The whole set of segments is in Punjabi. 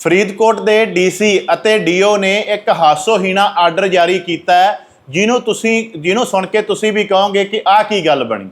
ਫਰੀਦਕੋਟ ਦੇ ਡੀਸੀ ਅਤੇ ਡੀਓ ਨੇ ਇੱਕ ਹਾਸੋਹੀਣਾ ਆਰਡਰ ਜਾਰੀ ਕੀਤਾ ਹੈ ਜਿਹਨੂੰ ਤੁਸੀਂ ਜਿਹਨੂੰ ਸੁਣ ਕੇ ਤੁਸੀਂ ਵੀ ਕਹੋਗੇ ਕਿ ਆਹ ਕੀ ਗੱਲ ਬਣੀ।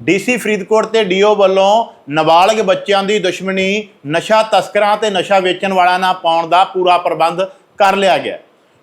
ਡੀਸੀ ਫਰੀਦਕੋਟ ਤੇ ਡੀਓ ਵੱਲੋਂ ਨਾਬਾਲਗ ਬੱਚਿਆਂ ਦੀ ਦੁਸ਼ਮਣੀ ਨਸ਼ਾ ਤਸਕਰਾਂ ਤੇ ਨਸ਼ਾ ਵੇਚਣ ਵਾਲਿਆਂ ਨਾਲ ਪਾਉਣ ਦਾ ਪੂਰਾ ਪ੍ਰਬੰਧ ਕਰ ਲਿਆ ਗਿਆ।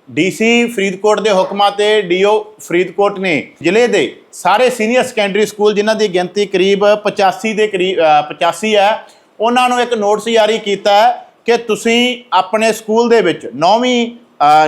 ਡੀਸੀ ਫਰੀਦਕੋਟ ਦੇ ਹੁਕਮਾਂ ਤੇ ਡੀਓ ਫਰੀਦਕੋਟ ਨੇ ਜ਼ਿਲ੍ਹੇ ਦੇ ਸਾਰੇ ਸੀਨੀਅਰ ਸੈਕੰਡਰੀ ਸਕੂਲ ਜਿਨ੍ਹਾਂ ਦੀ ਗਿਣਤੀ ਕਰੀਬ 85 ਦੇ ਕਰੀਬ ਅ, 85 ਹੈ ਉਹਨਾਂ ਨੂੰ ਇੱਕ ਨੋਟਿਸ ਜਾਰੀ ਕੀਤਾ ਹੈ ਕਿ ਤੁਸੀਂ ਆਪਣੇ ਸਕੂਲ ਦੇ ਵਿੱਚ 9ਵੀਂ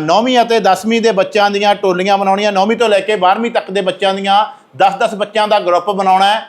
9ਵੀਂ ਅਤੇ 10ਵੀਂ ਦੇ ਬੱਚਿਆਂ ਦੀਆਂ ਟੋਲੀਆਂ ਬਣਾਉਣੀਆਂ 9ਵੀਂ ਤੋਂ ਲੈ ਕੇ 12ਵੀਂ ਤੱਕ ਦੇ ਬੱਚਿਆਂ ਦੀਆਂ 10-10 ਬੱਚਿਆਂ ਦਾ ਗਰੁੱਪ ਬਣਾਉਣਾ ਹੈ।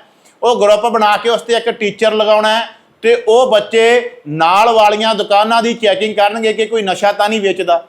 ਉਹ ਗਰੁੱਪ ਬਣਾ ਕੇ ਉਸ ਤੇ ਇੱਕ ਟੀਚਰ ਲਗਾਉਣਾ ਹੈ ਤੇ ਉਹ ਬੱਚੇ ਨਾਲ ਵਾਲੀਆਂ ਦੁਕਾਨਾਂ ਦੀ ਚੈਕਿੰਗ ਕਰਨਗੇ ਕਿ ਕੋਈ ਨਸ਼ਾ ਤਾਂ ਨਹੀਂ ਵੇਚਦਾ।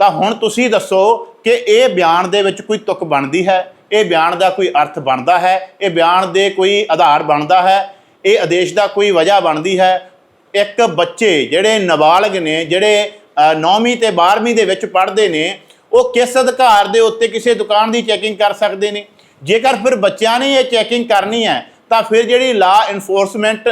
ਤਾਂ ਹੁਣ ਤੁਸੀਂ ਦੱਸੋ ਕਿ ਇਹ ਬਿਆਨ ਦੇ ਵਿੱਚ ਕੋਈ ਤੁਕ ਬਣਦੀ ਹੈ? ਇਹ ਬਿਆਨ ਦਾ ਕੋਈ ਅਰਥ ਬਣਦਾ ਹੈ? ਇਹ ਬਿਆਨ ਦੇ ਕੋਈ ਆਧਾਰ ਬਣਦਾ ਹੈ? ਇਹ ਆਦੇਸ਼ ਦਾ ਕੋਈ ਵਜ੍ਹਾ ਬਣਦੀ ਹੈ? ਇੱਕ ਬੱਚੇ ਜਿਹੜੇ ਨਾਬਾਲਗ ਨੇ ਜਿਹੜੇ 9ਵੀਂ ਤੇ 12ਵੀਂ ਦੇ ਵਿੱਚ ਪੜ੍ਹਦੇ ਨੇ ਉਹ ਕਿਸ ਅਧਿਕਾਰ ਦੇ ਉੱਤੇ ਕਿਸੇ ਦੁਕਾਨ ਦੀ ਚੈਕਿੰਗ ਕਰ ਸਕਦੇ ਨੇ? ਜੇਕਰ ਫਿਰ ਬੱਚਿਆਂ ਨੇ ਇਹ ਚੈਕਿੰਗ ਕਰਨੀ ਹੈ ਤਾਂ ਫਿਰ ਜਿਹੜੀ ਲਾ ਇਨਫੋਰਸਮੈਂਟ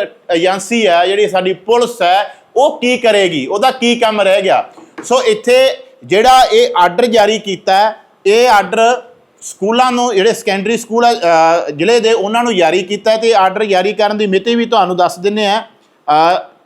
ਏਜੰਸੀ ਹੈ ਜਿਹੜੀ ਸਾਡੀ ਪੁਲਿਸ ਹੈ ਉਹ ਕੀ ਕਰੇਗੀ? ਉਹਦਾ ਕੀ ਕੰਮ ਰਹਿ ਗਿਆ? ਸੋ ਇੱਥੇ ਜਿਹੜਾ ਇਹ ਆਰਡਰ ਜਾਰੀ ਕੀਤਾ ਇਹ ਆਰਡਰ ਸਕੂਲਾਂ ਨੂੰ ਜਿਹੜੇ ਸੈਕੰਡਰੀ ਸਕੂਲ ਆ, ਜ਼ਿਲ੍ਹੇ ਦੇ ਉਹਨਾਂ ਨੂੰ ਜਾਰੀ ਕੀਤਾ ਹੈ ਤੇ ਆਰਡਰ ਜਾਰੀ ਕਰਨ ਦੀ ਮਿਤੀ ਵੀ ਤੁਹਾਨੂੰ ਦੱਸ ਦਿੰਨੇ ਆ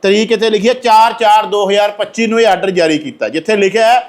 ਤਰੀਕ ਇੱਥੇ ਲਿਖੀ ਹੈ 4/4/2025 ਨੂੰ ਇਹ ਆਰਡਰ ਜਾਰੀ ਕੀਤਾ। ਜਿੱਥੇ ਲਿਖਿਆ ਹੈ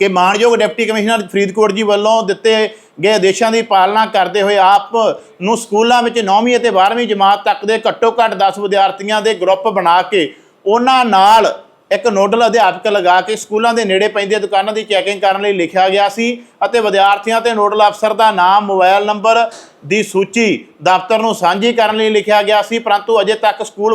ਕਿ ਮਾਨਯੋਗ ਡਿਪਟੀ ਕਮਿਸ਼ਨਰ ਫਰੀਦਕੋਟ ਜੀ ਵੱਲੋਂ ਦਿੱਤੇ ਗਏ ਆਦੇਸ਼ਾਂ ਦੀ ਪਾਲਣਾ ਕਰਦੇ ਹੋਏ ਆਪ ਨੂੰ ਸਕੂਲਾਂ ਵਿੱਚ 9ਵੀਂ ਅਤੇ 12ਵੀਂ ਜਮਾਤ ਤੱਕ ਦੇ ਘੱਟੋ ਘੱਟ 10 ਵਿਦਿਆਰਥੀਆਂ ਦੇ ਗਰੁੱਪ ਬਣਾ ਕੇ ਉਹਨਾਂ ਨਾਲ ਇੱਕ ਨੋਡਲ ਅਧਿਆਪਕ ਲਗਾ ਕੇ ਸਕੂਲਾਂ ਦੇ ਨੇੜੇ ਪੈਂਦੀਆਂ ਦੁਕਾਨਾਂ ਦੀ ਚੈਕਿੰਗ ਕਰਨ ਲਈ ਲਿਖਿਆ ਗਿਆ ਸੀ ਅਤੇ ਵਿਦਿਆਰਥੀਆਂ ਤੇ ਨੋਡਲ ਅਫਸਰ ਦਾ ਨਾਮ, ਮੋਬਾਈਲ ਨੰਬਰ ਦੀ ਸੂਚੀ ਦਫ਼ਤਰ ਨੂੰ ਸਾਂਝੀ ਕਰਨ ਲਈ ਲਿਖਿਆ ਗਿਆ ਸੀ, ਪਰੰਤੂ ਅਜੇ ਤੱਕ ਸਕੂਲ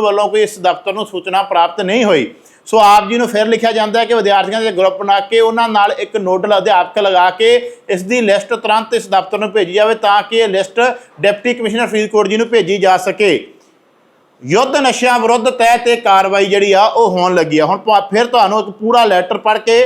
ਵੱਲੋਂ ਕੋਈ ਇਸ ਦਫ਼ਤਰ ਨੂੰ ਸੂਚਨਾ ਪ੍ਰਾਪਤ ਨਹੀਂ ਹੋਈ। ਸੋ ਆਪ ਜੀ ਨੂੰ ਫਿਰ ਲਿਖਿਆ ਜਾਂਦਾ ਹੈ ਕਿ ਵਿਦਿਆਰਥੀਆਂ ਦੇ ਗਰੁੱਪ ਬਣਾ ਕੇ ਉਹਨਾਂ ਨਾਲ ਇੱਕ ਨੋਡਲ ਅਧਿਆਪਕ ਲਗਾ ਕੇ ਇਸ ਦੀ ਲਿਸਟ ਤੁਰੰਤ ਇਸ ਦਫ਼ਤਰ ਨੂੰ ਭੇਜੀ ਜਾਵੇ ਤਾਂ ਕਿ ਇਹ ਲਿਸਟ ਡਿਪਟੀ ਕਮਿਸ਼ਨਰ ਫਰੀਦਕੋਟ ਜੀ ਨੂੰ ਭੇਜੀ ਜਾ ਸਕੇ। ਯੁੱਧ ਨਸ਼ਿਆਂ ਵਿਰੁੱਧ ਤਹਿ ਤੇ ਕਾਰਵਾਈ ਜਿਹੜੀ ਆ ਉਹ ਹੋਣ ਲੱਗੀ ਆ। ਹੁਣ ਪ- ਫਿਰ ਤੁਹਾਨੂੰ ਇੱਕ ਪੂਰਾ ਲੈਟਰ ਪੜ੍ਹ ਕੇ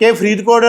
ਕਿ ਫਰੀਦਕੋਟ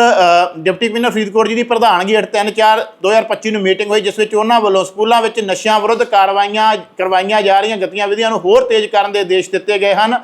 ਡਿਪਟੀ ਕਮਿਸ਼ਨਰ ਫਰੀਦਕੋਟ ਜੀ ਦੀ ਪ੍ਰਧਾਨਗੀ ਹੇਠ 3/4 2025 ਨੂੰ ਮੀਟਿੰਗ ਹੋਈ, ਜਿਸ ਵਿੱਚ ਉਹਨਾਂ ਵੱਲੋਂ ਸਕੂਲਾਂ ਵਿੱਚ ਨਸ਼ਿਆਂ ਵਿਰੁੱਧ ਕਾਰਵਾਈਆਂ, ਕਰਵਾਈਆਂ ਜਾ ਰਹੀਆਂ ਗਤੀਵਿਧੀਆਂ ਨੂੰ ਹੋਰ ਤੇਜ਼ ਕਰਨ ਦੇ ਆਦੇਸ਼ ਦਿੱਤੇ ਗਏ ਹਨ।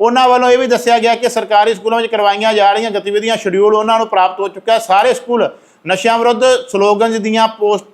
ਉਹਨਾਂ ਵੱਲੋਂ ਇਹ ਵੀ ਦੱਸਿਆ ਗਿਆ ਕਿ ਸਰਕਾਰੀ ਸਕੂਲਾਂ ਵਿੱਚ ਕਰਵਾਈਆਂ ਜਾ ਰਹੀਆਂ ਗਤੀਵਿਧੀਆਂ ਸ਼ਡਿਊਲ ਉਹਨਾਂ ਨੂੰ ਪ੍ਰਾਪਤ ਹੋ ਚੁੱਕਾ ਹੈ। ਸਾਰੇ ਸਕੂਲ ਨਸ਼ਿਆਂ ਵਿਰੁੱਧ ਸਲੋਗਨਸ ਦੀਆਂ ਪੋਸਟ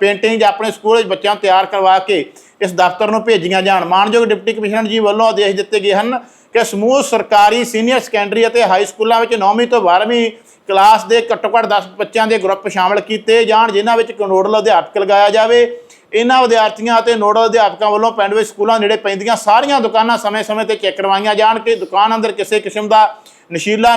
ਪੇਂਟਿੰਗ ਆਪਣੇ ਸਕੂਲ ਵਿੱਚ ਬੱਚਿਆਂ ਨੂੰ ਤਿਆਰ ਕਰਵਾ ਕੇ ਇਸ ਦਫ਼ਤਰ ਨੂੰ ਭੇਜੀਆਂ ਜਾਣ। ਮਾਨਯੋਗ ਡਿਪਟੀ ਕਮਿਸ਼ਨਰ ਜੀ ਵੱਲੋਂ ਆਦੇਸ਼ ਦਿੱਤੇ ਗਏ ਹਨ ਕਿ ਸਮੂਹ ਸਰਕਾਰੀ ਸੀਨੀਅਰ ਸੈਕੰਡਰੀ ਅਤੇ ਹਾਈ ਸਕੂਲਾਂ ਵਿੱਚ 9ਵੀਂ ਤੋਂ 12ਵੀਂ ਕਲਾਸ ਦੇ ਘੱਟੋ ਘੱਟ 10 ਬੱਚਿਆਂ ਦੇ ਗਰੁੱਪ ਸ਼ਾਮਲ ਕੀਤੇ ਜਾਣ, ਜਿਨ੍ਹਾਂ ਵਿੱਚ ਇੱਕ ਨੋਡਲ ਅਧਿਆਪਕ ਲਗਾਇਆ ਜਾਵੇ। ਇਹਨਾਂ ਵਿਦਿਆਰਥੀਆਂ ਅਤੇ ਨੋਡਲ ਅਧਿਆਪਕਾਂ ਵੱਲੋਂ ਪਿੰਡ ਵਿੱਚ ਸਕੂਲਾਂ ਨੇੜੇ ਪੈਂਦੀਆਂ ਸਾਰੀਆਂ ਦੁਕਾਨਾਂ ਸਮੇਂ-ਸਮੇਂ ਤੇ ਚੈੱਕ ਕਰਵਾਈਆਂ ਜਾਣ ਕਿ ਦੁਕਾਨ ਅੰਦਰ ਕਿਸੇ ਕਿਸਮ ਦਾ ਨਸ਼ੀਲਾ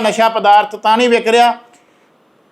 ਨਸ਼ਾ ਪਦਾਰਥ ਤਾਂ ਨਹੀਂ ਵਿਕ ਰਿਹਾ।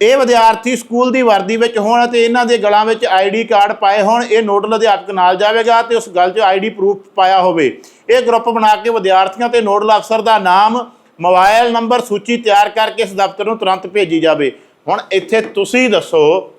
ਇਹ ਵਿਦਿਆਰਥੀ ਸਕੂਲ ਦੀ ਵਰਦੀ ਵਿੱਚ ਹੋਣ ਅਤੇ ਇਹਨਾਂ ਦੇ ਗਲਾਂ ਵਿੱਚ ਆਈਡੀ ਕਾਰਡ ਪਾਏ ਹੋਣ, ਇਹ ਨੋਡਲ ਅਧਿਆਪਕ ਨਾਲ ਜਾਵੇਗਾ ਤੇ ਉਸ ਗੱਲ 'ਚ ਆਈਡੀ ਪ੍ਰੂਫ ਪਾਇਆ ਹੋਵੇ। ਇਹ ਗਰੁੱਪ ਬਣਾ ਕੇ ਵਿਦਿਆਰਥੀਆਂ ਤੇ ਨੋਡਲ ਅਫਸਰ ਦਾ ਨਾਮ, ਮੋਬਾਈਲ ਨੰਬਰ, ਸੂਚੀ ਤਿਆਰ ਕਰਕੇ ਇਸ ਦਫ਼ਤਰ ਨੂੰ ਤੁਰੰਤ ਭੇਜੀ ਜਾਵੇ। ਹੁਣ ਇੱਥੇ ਤੁਸੀਂ ਦੱਸੋ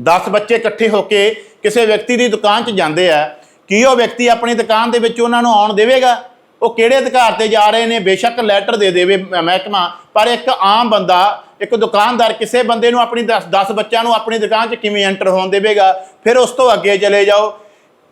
10 ਬੱਚੇ ਇਕੱਠੇ ਹੋ ਕੇ ਕਿਸੇ ਵਿਅਕਤੀ ਦੀ ਦੁਕਾਨ 'ਚ ਜਾਂਦੇ ਆ, ਕੀ ਉਹ ਵਿਅਕਤੀ ਆਪਣੀ ਦੁਕਾਨ ਦੇ ਵਿੱਚ ਉਹਨਾਂ ਨੂੰ ਆਉਣ ਦੇਵੇਗਾ? ਉਹ ਕਿਹੜੇ ਅਧਿਕਾਰ ਤੇ ਜਾ ਰਹੇ ਨੇ? ਬੇਸ਼ੱਕ ਲੈਟਰ ਦੇ ਦੇਵੇ ਮ- ਮਹਿਕਮਾ, ਪਰ ਇੱਕ ਆਮ ਬੰਦਾ ਇੱਕ ਦੁਕਾਨਦਾਰ ਕਿਸੇ ਬੰਦੇ ਨੂੰ ਆਪਣੀ 10 10 ਬੱਚਿਆਂ ਨੂੰ ਆਪਣੀ ਦੁਕਾਨ 'ਚ ਕਿਵੇਂ ਐਂਟਰ ਹੋਣ ਦੇਵੇਗਾ, ਫਿਰ ਉਸ ਤੋਂ ਅੱਗੇ ਚਲੇ ਜਾਓ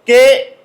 ਕਿ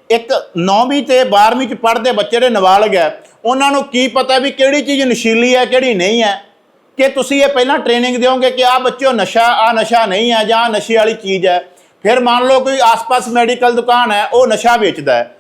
ਇੱਕ 9ਵੀਂ ਤੇ 12ਵੀਂ 'ਚ ਪੜ੍ਹਦੇ ਬੱਚੇ ਦੇ ਨਾਬਾਲਗ ਹੈ, ਉਹਨਾਂ ਨੂੰ ਕੀ ਪਤਾ ਵੀ ਕਿਹੜੀ ਚੀਜ਼ ਨਸ਼ੀਲੀ ਹੈ, ਕਿਹੜੀ ਨਹੀਂ ਹੈ? ਕਿ ਤੁਸੀਂ ਇਹ ਪਹਿਲਾਂ ਟ੍ਰੇਨਿੰਗ ਦਿਓਗੇ ਕਿ ਆਹ ਬੱਚਿਓ ਨਸ਼ਾ ਆ ਨਸ਼ਾ ਨਹੀਂ ਹੈ ਜਾਂ ਆਹ ਨਸ਼ੇ ਵਾਲੀ ਚੀਜ਼ ਹੈ। ਫਿਰ ਮੰਨ ਲਓ ਕੋਈ ਆਸ-ਪਾਸ ਮੈਡੀਕਲ ਦੁਕਾਨ ਹੈ, ਉਹ ਨਸ਼ਾ ਵੇਚਦਾ ਹੈ।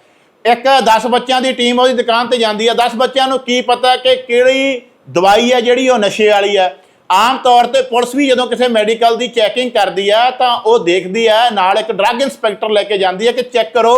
ਇੱਕ 10 ਬੱਚਿਆਂ ਦੀ ਟੀਮ ਉਹਦੀ ਦੁਕਾਨ ਤੇ ਜਾਂਦੀ ਹੈ। 10 ਬੱਚਿਆਂ ਨੂੰ ਕੀ ਪਤਾ ਕਿ ਕਿਹੜੀ ਦਵਾਈ ਹੈ ਜਿਹੜੀ ਉਹ ਨਸ਼ੇ ਵਾਲੀ ਹੈ। ਆਮ ਤੌਰ ਤੇ ਪੁਲਿਸ ਵੀ ਜਦੋਂ ਕਿਸੇ ਮੈਡੀਕਲ ਦੀ ਚੈਕਿੰਗ ਕਰਦੀ ਹੈ ਤਾਂ ਉਹ ਦੇਖਦੀ ਹੈ ਨਾਲ ਇੱਕ ਡਰੱਗ ਇੰਸਪੈਕਟਰ ਲੈ ਕੇ ਜਾਂਦੀ ਹੈ ਕਿ ਚੈੱਕ ਕਰੋ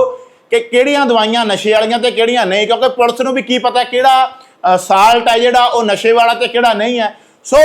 ਕਿ ਕਿਹੜੀਆਂ ਦਵਾਈਆਂ ਨਸ਼ੇ ਵਾਲੀਆਂ ਤੇ ਕਿਹੜੀਆਂ ਨਹੀਂ, ਕਿਉਂਕਿ ਪੁਲਿਸ ਨੂੰ ਵੀ ਕੀ ਪਤਾ ਕਿਹੜਾ ਸਾਲਟ ਹੈ ਜਿਹੜਾ ਉਹ ਨਸ਼ੇ ਵਾਲਾ ਤੇ ਕਿਹੜਾ ਨਹੀਂ ਹੈ ਸੋ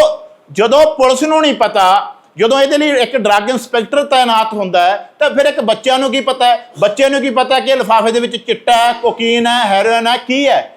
ਜਦੋਂ ਪੁਲਿਸ ਨੂੰ ਨਹੀਂ ਪਤਾ, ਜਦੋਂ ਇਹਦੇ ਲਈ ਇੱਕ ਡਰੱਗ ਇੰਸਪੈਕਟਰ ਤਾਇਨਾਤ ਹੁੰਦਾ ਹੈ, ਤਾਂ ਫਿਰ ਇੱਕ ਬੱਚਿਆਂ ਨੂੰ ਕੀ ਪਤਾ ਹੈ? ਬੱਚਿਆਂ ਨੂੰ ਕੀ ਪਤਾ ਕਿ ਲਿਫਾਫੇ ਦੇ ਵਿੱਚ ਚਿੱਟਾ ਹੈ, ਕੋਕੀਨ ਹੈ, ਹੈਰੋਇਨ ਹੈ, ਕੀ ਹੈ?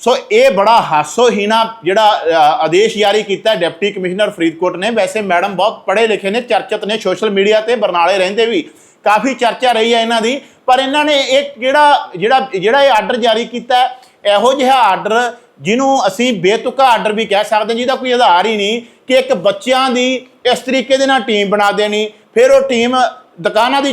ਸੋ ਇਹ ਬੜਾ ਹਾਸੋਹੀਣਾ ਜਿਹੜਾ ਆਦੇਸ਼ ਜਾਰੀ ਕੀਤਾ ਡਿਪਟੀ ਕਮਿਸ਼ਨਰ ਫਰੀਦਕੋਟ ਨੇ। ਵੈਸੇ ਮੈਡਮ ਬਹੁਤ ਪੜ੍ਹੇ ਲਿਖੇ ਨੇ, ਚਰਚਿਤ ਨੇ ਸੋਸ਼ਲ ਮੀਡੀਆ ਤੇ, ਬਰਨਾਲੇ ਰਹਿੰਦੇ ਵੀ। ਕਾਫੀ ਚਰਚਾ ਰਹੀ ਹੈ ਇਹਨਾਂ ਦੀ। ਪਰ ਇਹਨਾਂ ਨੇ ਇਹ ਜਿਹੜਾ ਜਿਹੜਾ ਜਿਹੜਾ ਇਹ ਆਰਡਰ ਜਾਰੀ ਕੀਤਾ ਇਹੋ ਜਿਹਾ ਆਰਡਰ ਜਿਹਨੂੰ ਅਸੀਂ ਬੇਤੁਕਾ ਆਰਡਰ ਵੀ ਕਹਿ ਸਕਦੇ ਜਿਹਦਾ ਕੋਈ ਆਧਾਰ ਹੀ ਨਹੀਂ ਕਿ ਇੱਕ ਬੱਚਿਆਂ ਦੀ ਇਸ ਤਰੀਕੇ ਦੇ ਨਾਲ ਟੀਮ ਬਣਾ ਦੇਣੀ, ਫਿਰ ਉਹ ਟੀਮ ਦੁਕਾਨਾਂ ਦੀ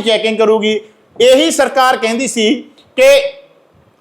ਚੈਕਿੰਗ ਕਰੂਗੀ। ਇਹੀ ਸਰਕਾਰ ਕਹਿੰਦੀ ਸੀ ਕਿ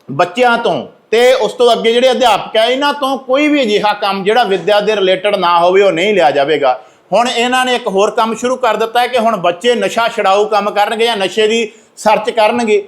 ਬੱਚਿਆਂ ਤੋਂ ਤੇ ਉਸ ਤੋਂ ਅੱਗੇ ਜਿਹੜੇ ਅਧਿਆਪਕ ਹੈ, ਇਹਨਾਂ ਤੋਂ ਕੋਈ ਵੀ ਅਜਿਹਾ ਕੰਮ ਜਿਹੜਾ ਵਿੱਦਿਆ ਦੇ ਰਿਲੇਟਡ ਨਾ ਹੋਵੇ, ਉਹ ਨਹੀਂ ਲਿਆ ਜਾਵੇਗਾ। ਹੁਣ ਇਹਨਾਂ ਨੇ ਇੱਕ ਹੋਰ ਕੰਮ ਸ਼ੁਰੂ ਕਰ ਦਿੱਤਾ ਹੈ ਕਿ ਹੁਣ ਬੱਚੇ ਨਸ਼ਾ ਛਡਾਊ ਕੰਮ ਕਰਨਗੇ ਜਾਂ ਨਸ਼ੇ ਦੀ ਸਰਚ ਕਰਨਗੇ।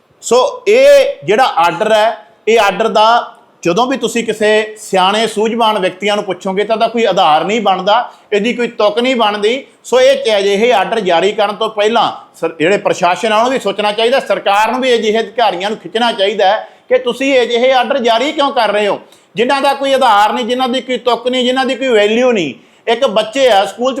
ਸੋ ਇਹ ਜਿਹੜਾ ਆਰਡਰ ਹੈ, ਇਹ ਆਰਡਰ ਦਾ ਜਦੋਂ ਵੀ ਤੁਸੀਂ ਕਿਸੇ ਸਿਆਣੇ, ਸੂਝਵਾਨ ਵਿਅਕਤੀਆਂ ਨੂੰ ਪੁੱਛੋਗੇ ਤਾਂ ਦਾ ਕੋਈ ਆਧਾਰ ਨਹੀਂ ਬਣਦਾ, ਇਹਦੀ ਕੋਈ ਤੁਕ ਨਹੀਂ ਬਣਦੀ। ਸੋ ਇਹ ਅਜਿਹੇ ਆਰਡਰ ਜਾਰੀ ਕਰਨ ਤੋਂ ਪਹਿਲਾਂ ਸਰ- ਜਿਹੜੇ ਪ੍ਰਸ਼ਾਸਨ ਆ, ਉਹਨੂੰ ਵੀ ਸੋਚਣਾ ਚਾਹੀਦਾ, ਸਰਕਾਰ ਨੂੰ ਵੀ ਅਜਿਹੇ ਅਧਿਕਾਰੀਆਂ ਨੂੰ ਖਿੱਚਣਾ ਚਾਹੀਦਾ ਹੈ ਕਿ ਤੁਸੀਂ ਅਜਿਹੇ ਆਰਡਰ ਜਾਰੀ ਕਿਉਂ ਕਰ ਰਹੇ ਹੋ? ਜਿਨ੍ਹਾਂ ਦਾ ਕੋਈ ਆਧਾਰ ਨਹੀਂ, ਜਿਨ੍ਹਾਂ ਦੀ ਕੋਈ ਤੁਕ ਨਹੀਂ, ਜਿਨ੍ਹਾਂ ਦੀ ਕੋਈ ਵੈਲਿਊ ਨਹੀਂ। ਇੱਕ ਬੱਚੇ ਆ, ਸਕੂਲ 'ਚ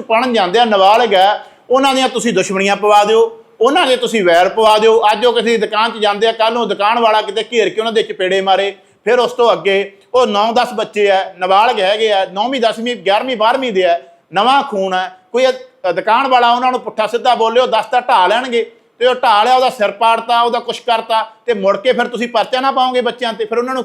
ਪੜਨ ਜਾਂਦੇ ਆ, ਨਾਬਾਲਗ ਆ, ਉਹਨਾਂ ਦੀਆਂ ਤੁਸੀਂ ਦੁਸ਼ਮਣੀਆਂ ਪਵਾ ਦਿਓ, ਉਹਨਾਂ ਦੇ ਤੁਸੀਂ ਵੈਰ ਪਵਾ ਦਿਓ। ਅੱਜ ਉਹ ਕਿਸੇ ਦੁਕਾਨ 'ਚ ਜਾਂਦੇ ਆ ਕੱਲ ਨੂੰ ਦੁਕਾਨ ਵਾਲਾ ਕਿਤੇ ਘੇਰ ਕੇ ਉਹਨਾਂ ਦੇ ਚਪੇੜੇ ਮਾਰੇ, ਫਿਰ ਉਸ ਤੋਂ ਅੱਗੇ ਉਹ 9-10 ਬੱਚੇ ਆ, ਨਾਬਾਲਗ ਹੈਗੇ ਆ 9ਵੀਂ 10ਵੀਂ 11ਵੀਂ 12ਵੀਂ ਦੇ ਆ, ਨਵਾਂ ਖੂਨ ਹੈ ਕੋਈ ਦੁਕਾਨ ਵਾਲਾ ਉਹਨਾਂ ਨੂੰ ਪੁੱਠਾ ਸਿੱਧਾ ਬੋਲਿਓ 10 ਤਾਂ ਢਾ ਲੈਣਗੇ। ਤੇ ਉਹ ਢਾ ਲਿਆ, ਉਹਦਾ ਸਿਰ ਪਾੜਤਾ, ਉਹਦਾ ਕੁਛ ਕਰਤਾ, ਤੇ ਮੁੜ ਕੇ ਫਿਰ ਤੁਸੀਂ ਪਰਚਾ ਨਾ ਪਾਓਗੇ ਬੱਚਿਆਂ ਤੇ, ਫਿਰ ਉਹਨਾਂ ਨੂੰ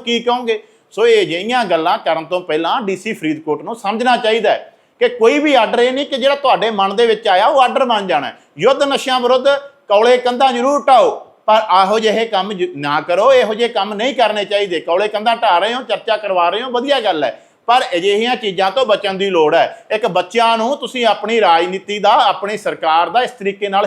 ਕੀ ਕਹੋਗੇ? ਸੋ ਇਹ ਜਿਹੀਆਂ ਗੱਲਾਂ ਕਰਨ ਤੋਂ ਪਹਿਲਾਂ ਡੀਸੀ ਫਰੀਦਕੋਟ ਨੂੰ ਸਮਝਣਾ ਚਾਹੀਦਾ ਹੈ ਕਿ ਕੋਈ ਵੀ ਆਰਡਰ ਇਹ ਨਹੀਂ ਕਿ ਜਿਹੜਾ ਤੁਹਾਡੇ ਮਨ ਦੇ ਵਿੱਚ ਆਇਆ, ਉਹ ਆਰਡਰ ਬਣ ਜਾਣਾ ਯੁੱਧ ਨਸ਼ਿਆਂ ਵਿਰੁੱਧ ਕੌਲੇ ਕੰਧਾਂ ਜ਼ਰੂਰ ਢਾਓ, ਪਰ ਇਹੋ ਜਿਹੇ ਕੰਮ ਨਾ ਕਰੋ, ਇਹੋ ਜਿਹੇ ਕੰਮ ਨਹੀਂ ਕਰਨੇ ਚਾਹੀਦੇ। ਕੌਲੇ ਕੰਧਾਂ ਢਾ ਰਹੇ ਹੋ, ਚਰਚਾ ਕਰਵਾ ਰਹੇ ਹੋ, ਵਧੀਆ ਗੱਲ ਹੈ। ਪਰ ਅਜਿਹੀਆਂ ਚੀਜ਼ਾਂ ਤੋਂ ਬਚਣ ਦੀ ਲੋੜ ਹੈ। ਇੱਕ ਬੱਚਿਆਂ ਨੂੰ ਤੁਸੀਂ ਆਪਣੀ ਰਾਜਨੀਤੀ ਦਾ, ਆਪਣੀ ਸਰਕਾਰ ਦਾ ਇਸ ਤਰੀਕੇ ਨਾਲ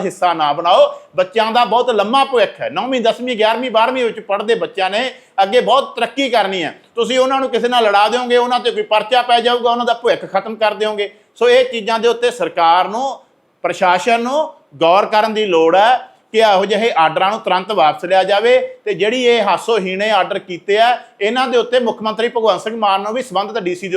ਹਿੱਸਾ ਨਾ ਬਣਾਓ। ਬੱਚਿਆਂ ਦਾ ਬਹੁਤ ਲੰਮਾ ਭਵਿੱਖ ਹੈ। 9ਵੀਂ 10ਵੀਂ 11ਵੀਂ 12ਵੀਂ ਵਿੱਚ ਪੜ੍ਹਦੇ ਬੱਚਿਆਂ ਨੇ ਅੱਗੇ ਬਹੁਤ ਤਰੱਕੀ ਕਰਨੀ ਹੈ। ਤੁਸੀਂ ਉਹਨਾਂ ਨੂੰ ਕਿਸੇ ਨਾਲ ਲੜਾ ਦਿਓਗੇ, ਉਹਨਾਂ ਤੇ ਕੋਈ ਪਰਚਾ ਪੈ ਜਾਊਗਾ, ਉਹਨਾਂ ਦਾ ਭਵਿੱਖ ਖਤਮ ਕਰ ਦਿਓਗੇ। ਸੋ ਇਹ ਚੀਜ਼ਾਂ ਦੇ ਉੱਤੇ ਸਰਕਾਰ ਨੂੰ, ਪ੍ਰਸ਼ਾਸਨ ਨੂੰ ਗੌਰ ਕਰਨ ਦੀ ਲੋੜ ਹੈ। ਕਿ ਇਹੋ ਜਿਹੇ ਆਰਡਰਾਂ ਨੂੰ ਤੁਰੰਤ ਵਾਪਸ ਲਿਆ ਜਾਵੇ ਤੇ ਜਿਹੜੀ ਇਹ ਹਾਸੋਹੀਣੇ ਆਰਡਰ ਕੀਤੇ ਆ, ਇਹਨਾਂ ਦੇ ਉੱਤੇ ਮੁੱਖ ਮੰਤਰੀ ਭਗਵੰਤ ਸਿੰਘ ਮਾਨ ਨੂੰ ਵੀ ਸੰਬੰਧਿਤ ਡੀਸੀ ਦੇ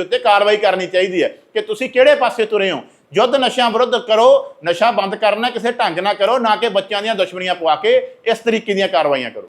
ਉੱਤੇ ਕਾਰਵਾਈ ਕਰਨੀ ਚਾਹੀਦੀ ਹੈ ਕਿ ਤੁਸੀਂ ਕਿਹੜੇ ਪਾਸੇ ਤੁਰੇ ਹੋ? ਯੁੱਧ ਨਸ਼ਿਆਂ ਵਿਰੁੱਧ ਕਰੋ, ਨਸ਼ਾ ਬੰਦ ਕਰਨਾ ਕਿਸੇ ਢੰਗ ਨਾਲ ਕਰੋ, ਨਾ ਕਿ ਬੱਚਿਆਂ ਦੀਆਂ ਦੁਸ਼ਮਣੀਆਂ ਪਵਾ ਕੇ ਇਸ ਤਰੀਕੇ ਦੀਆਂ ਕਾਰਵਾਈਆਂ ਕਰੋ।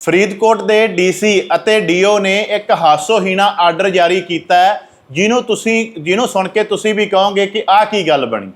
ਫਰੀਦਕੋਟ ਦੇ ਡੀਸੀ ਅਤੇ ਡੀਓ ਨੇ ਇੱਕ ਹਾਸੋਹੀਣਾ ਆਰਡਰ ਜਾਰੀ ਕੀਤਾ ਹੈ ਜਿਹਨੂੰ ਤੁਸੀਂ ਜਿਹਨੂੰ ਸੁਣ ਕੇ ਤੁਸੀਂ ਵੀ ਕਹੋਗੇ ਕਿ ਆਹ ਕੀ ਗੱਲ ਬਣੀ?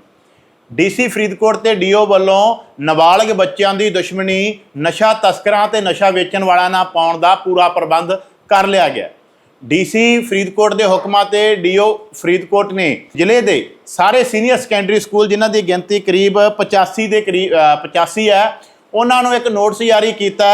ਡੀਸੀ ਫਰੀਦਕੋਟ ਤੇ ਡੀਓ ਵੱਲੋਂ ਨਾਬਾਲਗ ਬੱਚਿਆਂ ਦੀ ਦੁਸ਼ਮਣੀ ਨਸ਼ਾ ਤਸਕਰਾਂ ਤੇ ਨਸ਼ਾ ਵੇਚਣ ਵਾਲਿਆਂ ਨਾਲ ਪਾਉਣ ਦਾ ਪੂਰਾ ਪ੍ਰਬੰਧ ਕਰ ਲਿਆ ਗਿਆ। ਡੀਸੀ ਫਰੀਦਕੋਟ ਦੇ ਹੁਕਮਾਂ ਤੇ ਡੀਓ ਫਰੀਦਕੋਟ ਨੇ ਜ਼ਿਲ੍ਹੇ ਦੇ ਸਾਰੇ ਸੀਨੀਅਰ ਸੈਕੰਡਰੀ ਸਕੂਲ ਜਿਨ੍ਹਾਂ ਦੀ ਗਿਣਤੀ ਕਰੀਬ 85 ਦੇ ਕਰੀਬ ਅ, 85 ਹੈ ਉਹਨਾਂ ਨੂੰ ਇੱਕ ਨੋਟਿਸ ਜਾਰੀ ਕੀਤਾ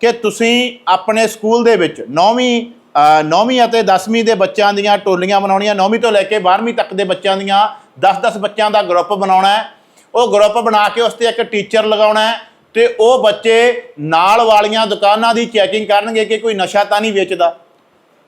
ਕਿ ਤੁਸੀਂ ਆਪਣੇ ਸਕੂਲ ਦੇ ਵਿੱਚ 9ਵੀਂ 9ਵੀਂ ਅਤੇ 10ਵੀਂ ਦੇ ਬੱਚਿਆਂ ਦੀਆਂ ਟੋਲੀਆਂ ਬਣਾਉਣੀਆਂ। 9ਵੀਂ ਤੋਂ ਲੈ ਕੇ 12ਵੀਂ ਤੱਕ ਦੇ ਬੱਚਿਆਂ ਦੀਆਂ 10-10 ਬੱਚਿਆਂ ਦਾ ਗਰੁੱਪ ਬਣਾਉਣਾ ਹੈ। ਉਹ ਗਰੁੱਪ ਬਣਾ ਕੇ ਉਸ ਤੇ ਇੱਕ ਟੀਚਰ ਲਗਾਉਣਾ ਹੈ ਤੇ ਉਹ ਬੱਚੇ ਨਾਲ ਵਾਲੀਆਂ ਦੁਕਾਨਾਂ ਦੀ ਚੈਕਿੰਗ ਕਰਨਗੇ ਕਿ ਕੋਈ ਨਸ਼ਾ ਤਾਂ ਨਹੀਂ ਵੇਚਦਾ।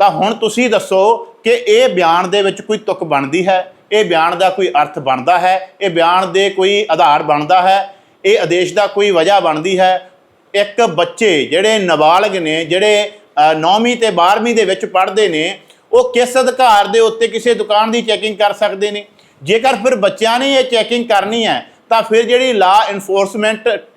ਤਾਂ ਹੁਣ ਤੁਸੀਂ ਦੱਸੋ ਕਿ ਇਹ ਬਿਆਨ ਦੇ ਵਿੱਚ ਕੋਈ ਤੁਕ ਬਣਦੀ ਹੈ? ਇਹ ਬਿਆਨ ਦਾ ਕੋਈ ਅਰਥ ਬਣਦਾ ਹੈ? ਇਹ ਬਿਆਨ ਦੇ ਕੋਈ ਆਧਾਰ ਬਣਦਾ ਹੈ? ਇਹ ਆਦੇਸ਼ ਦਾ ਕੋਈ ਵਜ੍ਹਾ ਬਣਦੀ ਹੈ? ਇੱਕ ਬੱਚੇ ਜਿਹੜੇ ਨਾਬਾਲਗ ਨੇ, ਜਿਹੜੇ 9ਵੀਂ ਤੇ 12ਵੀਂ ਦੇ ਵਿੱਚ ਪੜ੍ਹਦੇ ਨੇ, ਉਹ ਕਿਸ ਅਧਿਕਾਰ ਦੇ ਉੱਤੇ ਕਿਸੇ ਦੁਕਾਨ ਦੀ ਚੈਕਿੰਗ ਕਰ ਸਕਦੇ ਨੇ? ਜੇਕਰ ਫਿਰ ਬੱਚਿਆਂ ਨੇ ਇਹ ਚੈਕਿੰਗ ਕਰਨੀ ਹੈ, ਤਾਂ ਫਿਰ ਜਿਹੜੀ ਲਾ ਇਨਫੋਰਸਮੈਂਟ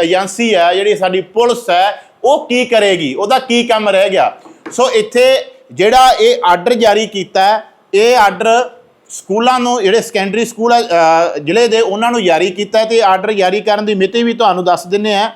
ਏਜੰਸੀ ਹੈ, ਜਿਹੜੀ ਸਾਡੀ ਪੁਲਿਸ ਹੈ, ਉਹ ਕੀ ਕਰੇਗੀ? ਉਹਦਾ ਕੀ ਕੰਮ ਰਹਿ ਗਿਆ? ਸੋ ਇੱਥੇ ਜਿਹੜਾ ਇਹ ਆਰਡਰ ਜਾਰੀ ਕੀਤਾ ਇਹ ਆਰਡਰ ਸਕੂਲਾਂ ਨੂੰ, ਜਿਹੜੇ ਸੈਕੰਡਰੀ ਸਕੂਲ ਆ ਜ਼ਿਲ੍ਹੇ ਦੇ, ਉਹਨਾਂ ਨੂੰ ਜਾਰੀ ਕੀਤਾ ਹੈ ਤੇ ਆਰਡਰ ਜਾਰੀ ਕਰਨ ਦੀ ਮਿਤੀ ਵੀ ਤੁਹਾਨੂੰ ਦੱਸ ਦਿੰਨੇ ਆ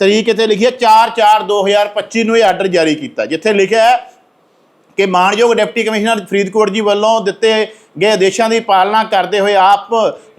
ਤਰੀਕ ਇੱਥੇ ਲਿਖੀ ਹੈ 4/4/2025 ਨੂੰ ਇਹ ਆਰਡਰ ਜਾਰੀ ਕੀਤਾ। ਜਿੱਥੇ ਲਿਖਿਆ ਹੈ ਕਿ ਮਾਨਯੋਗ ਡਿਪਟੀ ਕਮਿਸ਼ਨਰ ਫਰੀਦਕੋਟ ਜੀ ਵੱਲੋਂ ਦਿੱਤੇ ਗਏ ਆਦੇਸ਼ਾਂ ਦੀ ਪਾਲਣਾ ਕਰਦੇ ਹੋਏ ਆਪ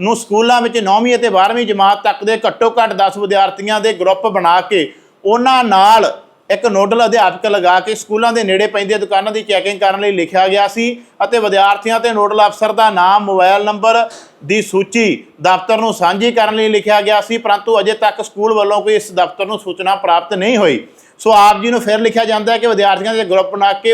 ਨੂੰ ਸਕੂਲਾਂ ਵਿੱਚ 9ਵੀਂ ਅਤੇ 12ਵੀਂ ਜਮਾਤ ਤੱਕ ਦੇ ਘੱਟੋ ਘੱਟ 10 ਵਿਦਿਆਰਥੀਆਂ ਦੇ ਗਰੁੱਪ ਬਣਾ ਕੇ ਉਹਨਾਂ ਨਾਲ ਇੱਕ ਨੋਡਲ ਅਧਿਆਪਕ ਲਗਾ ਕੇ ਸਕੂਲਾਂ ਦੇ ਨੇੜੇ ਪੈਂਦੀਆਂ ਦੁਕਾਨਾਂ ਦੀ ਚੈਕਿੰਗ ਕਰਨ ਲਈ ਲਿਖਿਆ ਗਿਆ ਸੀ ਅਤੇ ਵਿਦਿਆਰਥੀਆਂ ਤੇ ਨੋਡਲ ਅਫਸਰ ਦਾ ਨਾਮ, ਮੋਬਾਈਲ ਨੰਬਰ ਦੀ ਸੂਚੀ ਦਫ਼ਤਰ ਨੂੰ ਸਾਂਝੀ ਕਰਨ ਲਈ ਲਿਖਿਆ ਗਿਆ ਸੀ, ਪਰੰਤੂ ਅਜੇ ਤੱਕ ਸਕੂਲ ਵੱਲੋਂ ਕੋਈ ਇਸ ਦਫ਼ਤਰ ਨੂੰ ਸੂਚਨਾ ਪ੍ਰਾਪਤ ਨਹੀਂ ਹੋਈ। ਸੋ ਆਪ ਜੀ ਨੂੰ ਫਿਰ ਲਿਖਿਆ ਜਾਂਦਾ ਹੈ ਕਿ ਵਿਦਿਆਰਥੀਆਂ ਦੇ ਗਰੁੱਪ ਬਣਾ ਕੇ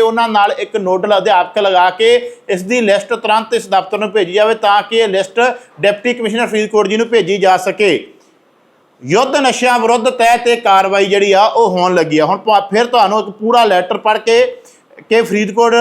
ਉਹਨਾਂ ਨਾਲ ਇੱਕ ਨੋਡਲ ਅਧਿਆਪਕ ਲਗਾ ਕੇ ਇਸ ਦੀ ਲਿਸਟ ਤੁਰੰਤ ਇਸ ਦਫ਼ਤਰ ਨੂੰ ਭੇਜੀ ਜਾਵੇ ਤਾਂ ਕਿ ਇਹ ਲਿਸਟ ਡਿਪਟੀ ਕਮਿਸ਼ਨਰ ਫਰੀਦਕੋਟ ਜੀ ਨੂੰ ਭੇਜੀ ਜਾ ਸਕੇ। ਯੁੱਧ ਨਸ਼ਿਆਂ ਵਿਰੁੱਧ ਤਹਿ ਤੇ ਕਾਰਵਾਈ ਜਿਹੜੀ ਆ ਉਹ ਹੋਣ ਲੱਗੀ ਆ। ਹੁਣ ਪ- ਫਿਰ ਤੁਹਾਨੂੰ ਇੱਕ ਪੂਰਾ ਲੈਟਰ ਪੜ੍ਹ ਕੇ ਕਿ ਫਰੀਦਕੋਟ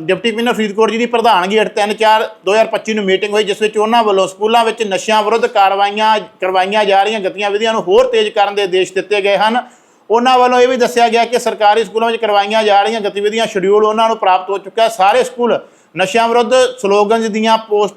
ਡਿਪਟੀ ਕਮਿਸ਼ਨਰ ਫਰੀਦਕੋਟ ਜੀ ਦੀ ਪ੍ਰਧਾਨਗੀ 3/4 2025 ਨੂੰ ਮੀਟਿੰਗ ਹੋਈ, ਜਿਸ ਵਿੱਚ ਉਹਨਾਂ ਵੱਲੋਂ ਸਕੂਲਾਂ ਵਿੱਚ ਨਸ਼ਿਆਂ ਵਿਰੁੱਧ ਕਾਰਵਾਈਆਂ ਕਰਵਾਈਆਂ ਜਾ ਰਹੀਆਂ, ਗਤੀਵਿਧੀਆਂ ਨੂੰ ਹੋਰ ਤੇਜ਼ ਕਰਨ ਦੇ ਆਦੇਸ਼ ਦਿੱਤੇ ਗਏ ਹਨ। ਉਹਨਾਂ ਵੱਲੋਂ ਇਹ ਵੀ ਦੱਸਿਆ ਗਿਆ ਕਿ ਸਰਕਾਰੀ ਸਕੂਲਾਂ ਵਿੱਚ ਕਰਵਾਈਆਂ ਜਾ ਰਹੀਆਂ ਗਤੀਵਿਧੀਆਂ ਸ਼ਡਿਊਲ ਉਹਨਾਂ ਨੂੰ ਪ੍ਰਾਪਤ ਹੋ ਚੁੱਕਾ ਹੈ। ਸਾਰੇ ਸਕੂਲ ਨਸ਼ਿਆਂ ਵਿਰੁੱਧ ਸਲੋਗਨਸ ਦੀਆਂ ਪੋਸਟ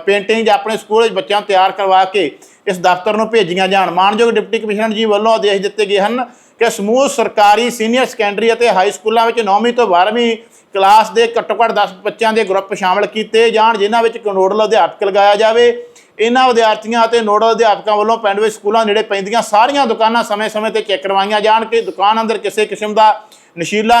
ਪੇਂਟਿੰਗ ਆਪਣੇ ਸਕੂਲ ਵਿੱਚ ਬੱਚਿਆਂ ਨੂੰ ਤਿਆਰ ਕਰਵਾ ਕੇ ਇਸ ਦਫ਼ਤਰ ਨੂੰ ਭੇਜੀਆਂ ਜਾਣ। ਮਾਨਯੋਗ ਡਿਪਟੀ ਕਮਿਸ਼ਨਰ ਜੀ ਵੱਲੋਂ ਆਦੇਸ਼ ਦਿੱਤੇ ਗਏ ਹਨ ਕਿ ਸਮੂਹ ਸਰਕਾਰੀ ਸੀਨੀਅਰ ਸੈਕੰਡਰੀ ਅਤੇ ਹਾਈ ਸਕੂਲਾਂ ਵਿੱਚ 9ਵੀਂ ਤੋਂ 12ਵੀਂ ਕਲਾਸ ਦੇ ਘੱਟੋ ਘੱਟ 10 ਬੱਚਿਆਂ ਦੇ ਗਰੁੱਪ ਸ਼ਾਮਲ ਕੀਤੇ ਜਾਣ, ਜਿਨ੍ਹਾਂ ਵਿੱਚ ਇੱਕ ਨੋਡਲ ਅਧਿਆਪਕ ਲਗਾਇਆ ਜਾਵੇ। ਇਹਨਾਂ ਵਿਦਿਆਰਥੀਆਂ ਅਤੇ ਨੋਡਲ ਅਧਿਆਪਕਾਂ ਵੱਲੋਂ ਪਿੰਡ ਵਿੱਚ ਸਕੂਲਾਂ ਨੇੜੇ ਪੈਂਦੀਆਂ ਸਾਰੀਆਂ ਦੁਕਾਨਾਂ ਸਮੇਂ-ਸਮੇਂ ਤੇ ਚੈੱਕ ਕਰਵਾਈਆਂ ਜਾਣ ਕਿ ਦੁਕਾਨ ਅੰਦਰ ਕਿਸੇ ਕਿਸਮ ਦਾ ਨਸ਼ੀਲਾ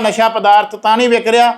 ਨਸ਼ਾ ਪਦਾਰਥ ਤਾਂ ਨਹੀਂ ਵਿਕ ਰਿਹਾ।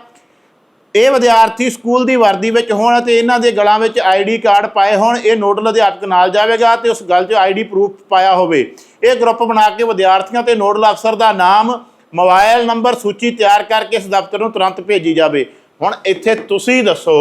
ਇਹ ਵਿਦਿਆਰਥੀ ਸਕੂਲ ਦੀ ਵਰਦੀ ਵਿੱਚ ਹੋਣ ਅਤੇ ਇਹਨਾਂ ਦੇ ਗਲਾਂ ਵਿੱਚ ਆਈਡੀ ਕਾਰਡ ਪਾਏ ਹੋਣ, ਇਹ ਨੋਡਲ ਅਧਿਆਪਕ ਨਾਲ ਜਾਵੇਗਾ ਤੇ ਉਸ ਗੱਲ 'ਚ ਆਈਡੀ ਪ੍ਰੂਫ ਪਾਇਆ ਹੋਵੇ। ਇਹ ਗਰੁੱਪ ਬਣਾ ਕੇ ਵਿਦਿਆਰਥੀਆਂ ਤੇ ਨੋਡਲ ਅਫਸਰ ਦਾ ਨਾਮ, ਮੋਬਾਈਲ ਨੰਬਰ, ਸੂਚੀ ਤਿਆਰ ਕਰਕੇ ਇਸ ਦਫ਼ਤਰ ਨੂੰ ਤੁਰੰਤ ਭੇਜੀ ਜਾਵੇ। ਹੁਣ ਇੱਥੇ ਤੁਸੀਂ ਦੱਸੋ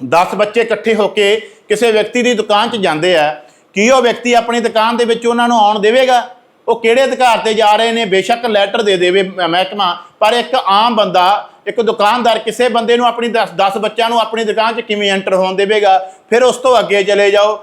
10 ਬੱਚੇ ਇਕੱਠੇ ਹੋ ਕੇ ਕਿਸੇ ਵਿਅਕਤੀ ਦੀ ਦੁਕਾਨ 'ਚ ਜਾਂਦੇ ਆ, ਕੀ ਉਹ ਵਿਅਕਤੀ ਆਪਣੀ ਦੁਕਾਨ ਦੇ ਵਿੱਚ ਉਹਨਾਂ ਨੂੰ ਆਉਣ ਦੇਵੇਗਾ? ਉਹ ਕਿਹੜੇ ਅਧਿਕਾਰ ਤੇ ਜਾ ਰਹੇ ਨੇ? ਬੇਸ਼ੱਕ ਲੈਟਰ ਦੇ ਦੇਵੇ ਮ- ਮਹਿਕਮਾ, ਪਰ ਇੱਕ ਆਮ ਬੰਦਾ, ਇੱਕ ਦੁਕਾਨਦਾਰ ਕਿਸੇ ਬੰਦੇ ਨੂੰ ਆਪਣੀ 10 10 ਬੱਚਿਆਂ ਨੂੰ ਆਪਣੀ ਦੁਕਾਨ 'ਚ ਕਿਵੇਂ ਐਂਟਰ ਹੋਣ ਦੇਵੇਗਾ? ਫਿਰ ਉਸ ਤੋਂ ਅੱਗੇ ਚਲੇ ਜਾਓ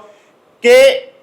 ਕਿ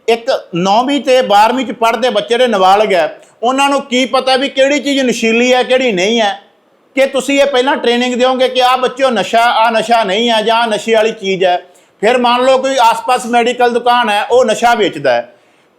ਇੱਕ 9ਵੀਂ ਤੇ 12ਵੀਂ 'ਚ ਪੜ੍ਹਦੇ ਬੱਚੇ ਜਿਹੜੇ ਨਾਬਾਲਗ ਹੈ, ਉਹਨਾਂ ਨੂੰ ਕੀ ਪਤਾ ਵੀ ਕਿਹੜੀ ਚੀਜ਼ ਨਸ਼ੀਲੀ ਹੈ, ਕਿਹੜੀ ਨਹੀਂ ਹੈ? ਕਿ ਤੁਸੀਂ ਇਹ ਪਹਿਲਾਂ ਟ੍ਰੇਨਿੰਗ ਦਿਓਗੇ ਕਿ ਆਹ ਬੱਚਿਓ ਨਸ਼ਾ ਆ ਨਸ਼ਾ ਨਹੀਂ ਹੈ ਜਾਂ ਆਹ ਨਸ਼ੇ ਵਾਲੀ ਚੀਜ਼ ਹੈ। ਫਿਰ ਮੰਨ ਲਓ ਕੋਈ ਆਸ-ਪਾਸ ਮੈਡੀਕਲ ਦੁਕਾਨ ਹੈ, ਉਹ ਨਸ਼ਾ ਵੇਚਦਾ ਹੈ।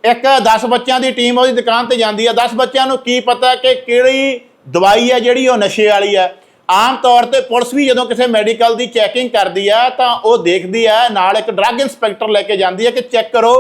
ਇੱਕ 10 ਬੱਚਿਆਂ ਦੀ ਟੀਮ ਉਹਦੀ ਦੁਕਾਨ ਤੇ ਜਾਂਦੀ ਹੈ 10 ਬੱਚਿਆਂ ਨੂੰ ਕੀ ਪਤਾ ਕਿ ਕਿਹੜੀ ਦਵਾਈ ਹੈ ਜਿਹੜੀ ਉਹ ਨਸ਼ੇ ਵਾਲੀ ਹੈ ਆਮ ਤੌਰ ਤੇ ਪੁਲਿਸ ਵੀ ਜਦੋਂ ਕਿਸੇ ਮੈਡੀਕਲ ਦੀ ਚੈਕਿੰਗ ਕਰਦੀ ਹੈ ਤਾਂ ਉਹ ਦੇਖਦੀ ਹੈ ਨਾਲ ਇੱਕ ਡਰੱਗ ਇਨਸਪੈਕਟਰ ਲੈ ਕੇ ਜਾਂਦੀ ਹੈ ਕਿ ਚੈੱਕ ਕਰੋ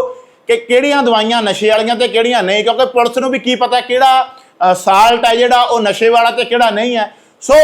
ਕਿ ਕਿਹੜੀਆਂ ਦਵਾਈਆਂ ਨਸ਼ੇ ਵਾਲੀਆਂ ਤੇ ਕਿਹੜੀਆਂ ਨਹੀਂ, ਕਿਉਂਕਿ ਪੁਲਿਸ ਨੂੰ ਵੀ ਕੀ ਪਤਾ ਕਿਹੜਾ ਸਾਲਟ ਹੈ ਜਿਹੜਾ ਉਹ ਨਸ਼ੇ ਵਾਲਾ ਤੇ ਕਿਹੜਾ ਨਹੀਂ ਹੈ ਸੋ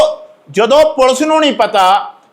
ਜਦੋਂ ਪੁਲਿਸ ਨੂੰ ਨਹੀਂ ਪਤਾ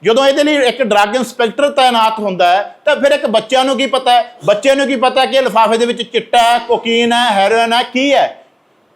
ਜਦੋਂ ਇਹਦੇ ਲਈ ਇੱਕ ਡਰੱਗ ਇੰਸਪੈਕਟਰ ਤਾਇਨਾਤ ਹੁੰਦਾ ਹੈ, ਤਾਂ ਫਿਰ ਇੱਕ ਬੱਚਿਆਂ ਨੂੰ ਕੀ ਪਤਾ ਹੈ? ਬੱਚਿਆਂ ਨੂੰ ਕੀ ਪਤਾ ਕਿ ਲਿਫਾਫੇ ਦੇ ਵਿੱਚ ਚਿੱਟਾ ਹੈ, ਕੋਕੀਨ ਹੈ, ਹੈਰੋਇਨ ਹੈ, ਕੀ ਹੈ?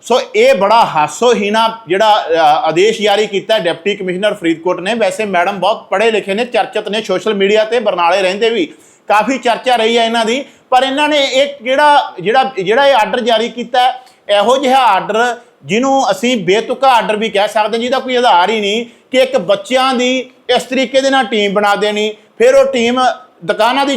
ਸੋ ਇਹ ਬੜਾ ਹਾਸੋਹੀਣਾ ਜਿਹੜਾ ਆਦੇਸ਼ ਜਾਰੀ ਕੀਤਾ ਡਿਪਟੀ ਕਮਿਸ਼ਨਰ ਫਰੀਦਕੋਟ ਨੇ। ਵੈਸੇ ਮੈਡਮ ਬਹੁਤ ਪੜ੍ਹੇ ਲਿਖੇ ਨੇ, ਚਰਚਿਤ ਨੇ ਸੋਸ਼ਲ ਮੀਡੀਆ ਤੇ, ਬਰਨਾਲੇ ਰਹਿੰਦੇ ਵੀ। ਕਾਫੀ ਚਰਚਾ ਰਹੀ ਹੈ ਇਹਨਾਂ ਦੀ। ਪਰ ਇਹਨਾਂ ਨੇ ਇਹ ਕਿਹੜਾ, ਜਿਹੜਾ ਜਿਹੜਾ ਇਹ ਆਰਡਰ ਜਾਰੀ ਕੀਤਾ ਇਹੋ ਜਿਹਾ ਆਰਡਰ ਜਿਹਨੂੰ ਅਸੀਂ ਬੇਤੁਕਾ ਆਰਡਰ ਵੀ ਕਹਿ ਸਕਦੇ ਜਿਹਦਾ ਕੋਈ ਆਧਾਰ ਹੀ ਨਹੀਂ ਕਿ ਇੱਕ ਬੱਚਿਆਂ ਦੀ ਇਸ ਤਰੀਕੇ ਦੇ ਨਾਲ ਟੀਮ ਬਣਾ ਦੇਣੀ, ਫਿਰ ਉਹ ਟੀਮ ਦੁਕਾਨਾਂ ਦੀ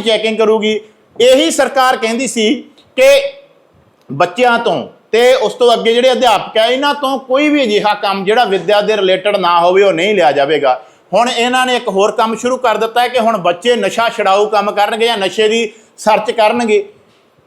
ਚੈਕਿੰਗ ਕਰੂਗੀ। ਇਹੀ ਸਰਕਾਰ ਕਹਿੰਦੀ ਸੀ ਕਿ ਬੱਚਿਆਂ ਤੋਂ ਤੇ ਉਸ ਤੋਂ ਅੱਗੇ ਜਿਹੜੇ ਅਧਿਆਪਕ ਹੈ ਇਹਨਾਂ ਤੋਂ ਕੋਈ ਵੀ ਅਜਿਹਾ ਕੰਮ ਜਿਹੜਾ ਵਿੱਦਿਆ ਦੇ ਰਿਲੇਟਡ ਨਾ ਹੋਵੇ, ਉਹ ਨਹੀਂ ਲਿਆ ਜਾਵੇਗਾ। ਹੁਣ ਇਹਨਾਂ ਨੇ ਇੱਕ ਹੋਰ ਕੰਮ ਸ਼ੁਰੂ ਕਰ ਦਿੱਤਾ ਹੈ ਕਿ ਹੁਣ ਬੱਚੇ ਨਸ਼ਾ ਛਡਾਊ ਕੰਮ ਕਰਨਗੇ ਜਾਂ ਨਸ਼ੇ ਦੀ ਸਰਚ ਕਰਨਗੇ।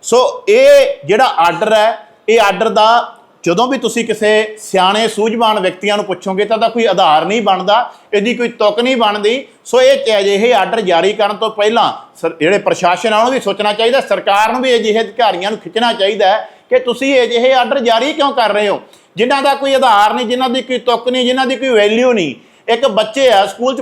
ਸੋ ਇਹ ਜਿਹੜਾ ਆਰਡਰ ਹੈ, ਇਹ ਆਰਡਰ ਦਾ ਜਦੋਂ ਵੀ ਤੁਸੀਂ ਕਿਸੇ ਸਿਆਣੇ, ਸੂਝਵਾਨ ਵਿਅਕਤੀਆਂ ਨੂੰ ਪੁੱਛੋਗੇ ਤਾਂ ਦਾ ਕੋਈ ਆਧਾਰ ਨਹੀਂ ਬਣਦਾ, ਇਹਦੀ ਕੋਈ ਤੁਕ ਨਹੀਂ ਬਣਦੀ। ਸੋ ਇਹ ਅਜਿਹੇ ਆਰਡਰ ਜਾਰੀ ਕਰਨ ਤੋਂ ਪਹਿਲਾਂ ਸਰ- ਜਿਹੜੇ ਪ੍ਰਸ਼ਾਸਨ ਆ, ਉਹਨੂੰ ਵੀ ਸੋਚਣਾ ਚਾਹੀਦਾ, ਸਰਕਾਰ ਨੂੰ ਵੀ ਅਜਿਹੇ ਅਧਿਕਾਰੀਆਂ ਨੂੰ ਖਿੱਚਣਾ ਚਾਹੀਦਾ ਕਿ ਤੁਸੀਂ ਅਜਿਹੇ ਆਰਡਰ ਜਾਰੀ ਕਿਉਂ ਕਰ ਰਹੇ ਹੋ? ਜਿਨ੍ਹਾਂ ਦਾ ਕੋਈ ਆਧਾਰ ਨਹੀਂ, ਜਿਨ੍ਹਾਂ ਦੀ ਕੋਈ ਤੁਕ ਨਹੀਂ, ਜਿਨ੍ਹਾਂ ਦੀ ਕੋਈ ਵੈਲਿਊ ਨਹੀਂ। ਇੱਕ ਬੱਚੇ ਆ, ਸਕੂਲ 'ਚ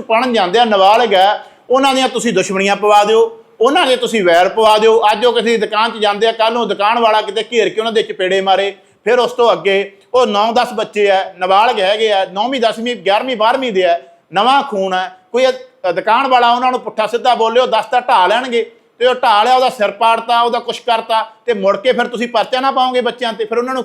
ਪੜਨ ਜਾਂਦੇ ਆ, ਨਾਬਾਲਗ ਆ, ਉਹਨਾਂ ਦੀਆਂ ਤੁਸੀਂ ਦੁਸ਼ਮਣੀਆਂ ਪਵਾ ਦਿਓ, ਉਹਨਾਂ ਦੇ ਤੁਸੀਂ ਵੈਰ ਪਵਾ ਦਿਓ। ਅੱਜ ਉਹ ਕਿਸੇ ਦੁਕਾਨ 'ਚ ਜਾਂਦੇ ਆ ਕੱਲ ਨੂੰ ਦੁਕਾਨ ਵਾਲਾ ਕਿਤੇ ਘੇਰ ਕੇ ਉਹਨਾਂ ਦੇ ਚਪੇੜੇ ਮਾਰੇ। ਫਿਰ ਉਸ ਤੋਂ ਅੱਗੇ ਉਹ 9-10 ਬੱਚੇ ਆ, ਨਾਬਾਲਗ ਹੈਗੇ ਆ 9ਵੀਂ 10ਵੀਂ 11ਵੀਂ 12ਵੀਂ ਦੇ ਆ, ਨਵਾਂ ਖੂਨ ਹੈ ਕੋਈ ਦੁਕਾਨ ਵਾਲਾ ਉਹਨਾਂ ਨੂੰ ਪੁੱਠਾ ਸਿੱਧਾ ਬੋਲਿਓ 10 ਤਾਂ ਢਾ ਲੈਣਗੇ ਤੇ ਉਹ ਢਾ ਲਿਆ, ਉਹਦਾ ਸਿਰ ਪਾੜਤਾ, ਉਹਦਾ ਕੁਛ ਕਰਤਾ ਤੇ ਮੁੜ ਕੇ ਫਿਰ ਤੁਸੀਂ ਪਰਚਾ ਨਾ ਪਾਓਗੇ ਬੱਚਿਆਂ ਤੇ, ਫਿਰ ਉਹਨਾਂ ਨੂੰ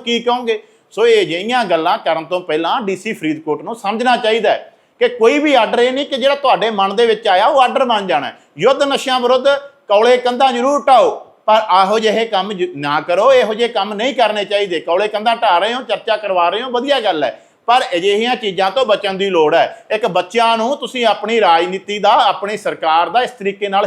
ਕੀ ਕਹੋਗੇ? ਸੋ ਇਹ ਜਿਹੀਆਂ ਗੱਲਾਂ ਕਰਨ ਤੋਂ ਪਹਿਲਾਂ ਡੀਸੀ ਫਰੀਦਕੋਟ ਨੂੰ ਸਮਝਣਾ ਚਾਹੀਦਾ ਹੈ ਕਿ ਕੋਈ ਵੀ ਆਰਡਰ ਇਹ ਨਹੀਂ ਕਿ ਜਿਹੜਾ ਤੁਹਾਡੇ ਮਨ ਦੇ ਵਿੱਚ ਆਇਆ, ਉਹ ਆਰਡਰ ਬਣ ਜਾਣਾ ਯੁੱਧ ਨਸ਼ਿਆਂ ਵਿਰੁੱਧ ਕੌਲੇ ਕੰਧਾਂ ਜ਼ਰੂਰ ਢਾਓ। ਪਰ ਇਹੋ ਜਿਹੇ ਕੰਮ ਜ- ਨਾ ਕਰੋ, ਇਹੋ ਜਿਹੇ ਕੰਮ ਨਹੀਂ ਕਰਨੇ ਚਾਹੀਦੇ। ਕੌਲੇ ਕੰਧਾਂ ਢਾ ਰਹੇ ਹੋ, ਚਰਚਾ ਕਰਵਾ ਰਹੇ ਹੋ, ਵਧੀਆ ਗੱਲ ਹੈ। ਪਰ ਅਜਿਹੀਆਂ ਚੀਜ਼ਾਂ ਤੋਂ ਬਚਣ ਦੀ ਲੋੜ ਹੈ। ਇੱਕ ਬੱਚਿਆਂ ਨੂੰ ਤੁਸੀਂ ਆਪਣੀ ਰਾਜਨੀਤੀ ਦਾ, ਆਪਣੀ ਸਰਕਾਰ ਦਾ ਇਸ ਤਰੀਕੇ ਨਾਲ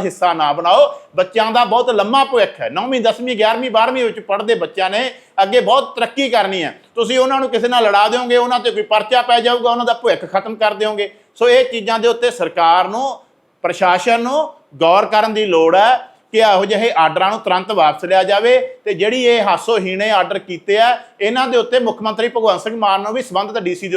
ਹਿੱਸਾ ਨਾ ਬਣਾਓ। ਬੱਚਿਆਂ ਦਾ ਬਹੁਤ ਲੰਮਾ ਭਵਿੱਖ ਹੈ। 9ਵੀਂ 10ਵੀਂ 11ਵੀਂ 12ਵੀਂ ਵਿੱਚ ਪੜ੍ਹਦੇ ਬੱਚਿਆਂ ਨੇ ਅੱਗੇ ਬਹੁਤ ਤਰੱਕੀ ਕਰਨੀ ਹੈ। ਤੁਸੀਂ ਉਹਨਾਂ ਨੂੰ ਕਿਸੇ ਨਾਲ ਲੜਾ ਦਿਓਗੇ, ਉਹਨਾਂ ਤੇ ਕੋਈ ਪਰਚਾ ਪੈ ਜਾਊਗਾ, ਉਹਨਾਂ ਦਾ ਭਵਿੱਖ ਖਤਮ ਕਰ ਦਿਓਗੇ। ਸੋ ਇਹ ਚੀਜ਼ਾਂ ਦੇ ਉੱਤੇ ਸਰਕਾਰ ਨੂੰ, ਪ੍ਰਸ਼ਾਸਨ ਨੂੰ ਗੌਰ ਕਰਨ ਦੀ ਲੋੜ ਹੈ। ਕਿ ਇਹੋ ਜਿਹੇ ਆਰਡਰਾਂ ਨੂੰ ਤੁਰੰਤ ਵਾਪਸ ਲਿਆ ਜਾਵੇ ਤੇ ਜਿਹੜੀ ਇਹ ਹਾਸੋਹੀਣੇ ਆਰਡਰ ਕੀਤੇ ਆ, ਇਹਨਾਂ ਦੇ ਉੱਤੇ ਮੁੱਖ ਮੰਤਰੀ ਭਗਵੰਤ ਸਿੰਘ ਮਾਨ ਨੂੰ ਵੀ ਸੰਬੰਧਿਤ ਡੀਸੀ ਦੇ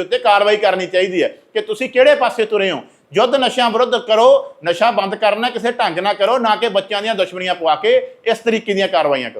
ਉੱਤੇ ਕਾਰਵਾਈ ਕਰਨੀ ਚਾਹੀਦੀ ਹੈ ਕਿ ਤੁਸੀਂ ਕਿਹੜੇ ਪਾਸੇ ਤੁਰੇ ਹੋ? ਯੁੱਧ ਨਸ਼ਿਆਂ ਵਿਰੁੱਧ ਕਰੋ, ਨਸ਼ਾ ਬੰਦ ਕਰਨਾ ਕਿਸੇ ਢੰਗ ਨਾਲ ਕਰੋ, ਨਾ ਕਿ ਬੱਚਿਆਂ ਦੀਆਂ ਦੁਸ਼ਮਣੀਆਂ ਪਵਾ ਕੇ ਇਸ ਤਰੀਕੇ ਦੀਆਂ ਕਾਰਵਾਈਆਂ ਕਰੋ।